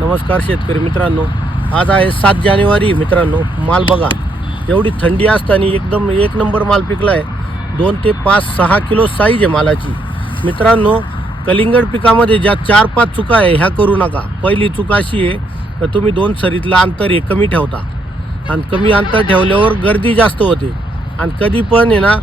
नमस्कार शेतकरी मित्रांनो. आज आहे सात जानेवारी मित्रांनो. माल बघा. एवढी थंडी असताना एकदम एक नंबर माल पिकला आहे दोन ते पाच सहा किलो साईज आहे मालाची. मित्रांनो कलिंगड पिकामध्ये ज्या चार पाच चुका आहे ह्या करू नका. पहिली चुका अशी आहे का तुम्ही दोन सरीतलं अंतर हे कमी ठेवता. आणि कमी अंतर ठेवल्यावर गर्दी जास्त होते. आणि कधी पण आहे ना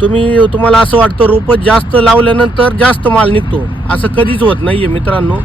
तुम्ही तुम्हाला असं वाटतं रोपं जास्त लावल्यानंतर जास्त माल निघतो. असं कधीच होत नाही आहे मित्रांनो.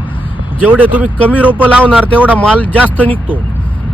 जेवढे तुम्ही कमी रोपं लावणार तेवढा माल जास्त निघतो.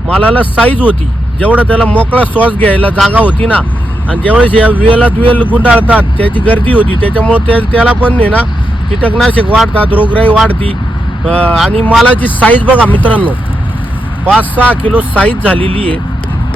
मालाला साईज होती. जेवढं त्याला मोकळा श्वास घ्यायला जागा होती ना आणि ज्यावेळेस या वेलात वेल गुंडाळतात त्याची गर्दी होती. त्याच्यामुळं त्या त्याला पण आहे ना कीटकनाशक वाढतात रोगराई वाढती. आणि मालाची साईज बघा मित्रांनो पाच सहा किलो साईज झालेली आहे.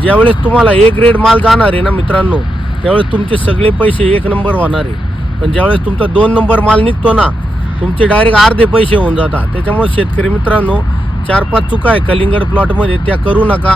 ज्यावेळेस तुम्हाला एक ग्रेड माल जाणार आहे ना मित्रांनो त्यावेळेस तुमचे सगळे पैसे एक नंबर होणार आहे. पण ज्यावेळेस तुमचा दोन नंबर माल निघतो ना तुमचे डायरेक्ट अर्धे पैसे होऊन जातात. त्याच्यामुळे शेतकरी मित्रांनो चार पाच चुका आहे कलिंगड प्लॉटमध्ये त्या करू नका.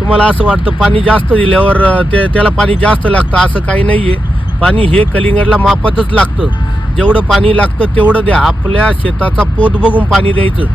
तुम्हाला असं वाटतं पाणी जास्त दिल्यावर ते त्याला पाणी जास्त लागतं असं काही नाही आहे पाणी हे कलिंगडला मापातच लागतं. जेवढं पाणी लागतं तेवढं द्या. आपल्या शेताचा पोत बघून पाणी द्यायचं.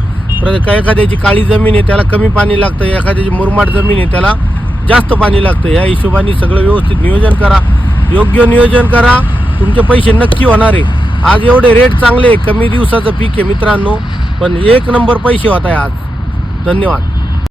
प्र का एखाद्याची काळी जमीन आहे त्याला कमी पाणी लागतं. एखाद्याची मुरमाड जमीन आहे त्याला जास्त पाणी लागतं. ह्या हिशोबाने सगळं व्यवस्थित नियोजन करा. योग्य नियोजन करा. तुमचे पैसे नक्की होणार आहे. आज एवढे रेट चांगले कमी दिवसाचं पीक आहे मित्रांनो. पण एक नंबर पैसे होत आहे आज. धन्यवाद.